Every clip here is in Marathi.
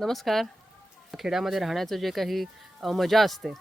नमस्कार. खेड्यामध्ये राहण्याचं जे काही मजा असते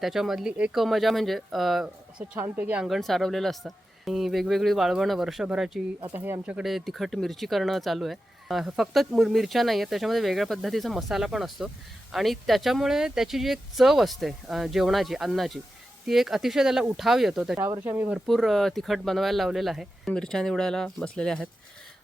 त्याच्यामधली एक मजा म्हणजे असं छानपैकी अंगण सारवलेलं असतं. आणि वेगवेगळी वाळवणं वर्षभराची आता हे आमच्याकडे तिखट मिरची करणं चालू आहे. फक्त मिरच्या नाही आहेत त्याच्यामध्ये वेगळ्या पद्धतीचा मसाला पण असतो. आणि त्याच्यामुळे त्याची जी एक चव असते जेवणाची अन्नाची ती एक अतिशय त्याला उठाव येतो. त्याच्यावरची आम्ही भरपूर तिखट बनवायला लावलेलं आहे. मिरच्या निवडायला बसलेल्या आहेत.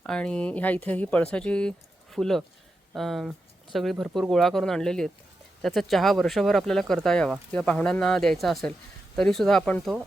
आणि ह्या इथे ही पळसाची फुलं सगळी भरपूर गोळा करून आणलेली आहेत. त्याचा चहा वर्षभर आपल्याला करता यावा किंवा पाहुण्यांना द्यायचा असेल तरीसुद्धा आपण तो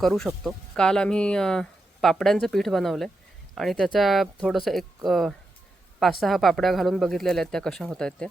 करू शकतो. काल आम्ही पापड्यांचं पीठ बनवलं आहे आणि त्याचा थोडंसं एक पाच सहा पापड्या घालून बघितलेल्या आहेत त्या कशा होत आहेत त्या.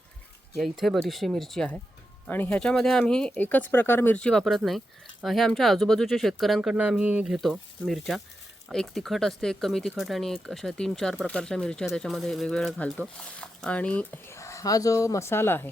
या इथे बरीचशी मिरची आहे. आणि ह्याच्यामध्ये आम्ही एकच प्रकार मिरची वापरत नाही. हे आमच्या आजूबाजूच्या शेतकऱ्यांकडनं आम्ही घेतो मिरच्या. एक तिखट असते एक कमी तिखट आणि एक अशा तीन चार प्रकारच्या मिरच्या त्याच्यामध्ये वेगवेगळ्या घालतो. आणि हा जो मसाला आहे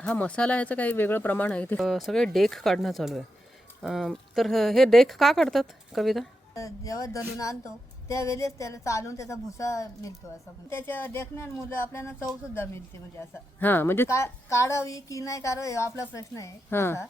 हा मसाला ह्याचं काही वेगळं प्रमाण आहे. ते सगळे डेख काढणं चालू आहे. तर हे डेख का काढतात कविता? जेव्हा दलून आणतो त्यावेळेस त्याला चालून त्याचा भुसा मिळतो असं. त्याच्या देखण्यात मुलं आपल्याला चव सुद्धा मिळते म्हणजे असं. हां म्हणजे काढावी की नाही काढावी आपला प्रश्न आहे. हा.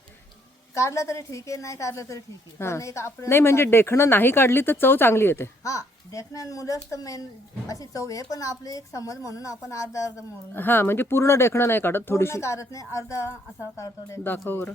काढला तरी ठीक आहे नाही काढलं तरी ठीक आहे. नाही म्हणजे डेखणं नाही काढली तर चव चांगली येते. हा. देखण्यात मुलंच तर मेन अशी चव आहे पण आपले एक समज म्हणून आपण अर्धा अर्धा म्हणून. हां म्हणजे पूर्ण डेखणं नाही काढत थोडीशी. पूर्ण काढत नाही अर्धा असा काढतो देखणं. दाखव बरं.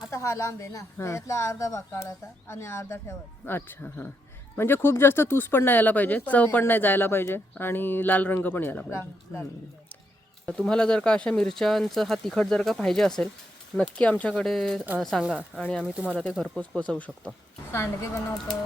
आता हा लांब आहे ना त्यातला अर्धा भाग काढायचा आणि अर्धा ठेवायचा. अच्छा हां. म्हणजे खूप जास्त तूस पण नाही यायला पाहिजे चव पण नाही जायला पाहिजे. आणि लाल रंग पण यायला पाहिजे. तुम्हाला जर का अशा मिरच्यांचं हा तिखट जर का पाहिजे असेल नक्की आमच्याकडे अ, सांगा आणि आम्ही तुम्हाला ते घरपोच पोचवू शकतो. सांडगे बनवतो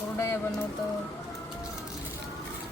कुरडया बनवतो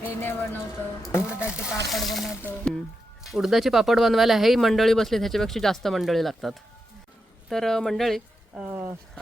बनवतो उडदाचे पापड बनवतो. उडदाचे पापड बनवायला हेही मंडळी बसले त्याच्यापेक्षा जास्त मंडळी लागतात. तर अ, मंडळी अ,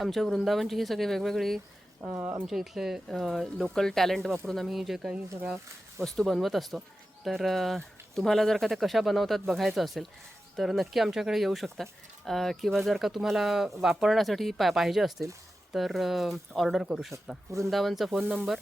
आमच्या वृंदावनची ही सगळी वेगवेगळी अ, आमच्या इथले लोकल टॅलेंट वापरून आम्ही जे काही सगळ्या वस्तू बनवत असतो. तर अ, तुम्हाला जर का त्या कशा बनवतात बघायचं असेल तर नक्की आमच्याकडे येऊ शकता. किंवा जर का तुम्हाला वापरण्यासाठी पा पाहिजे असतील तर ऑर्डर करू शकता. वृंदावनचा फोन नंबर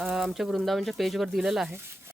आमच्या वृंदावनच्या पेजवर दिलेला आहे.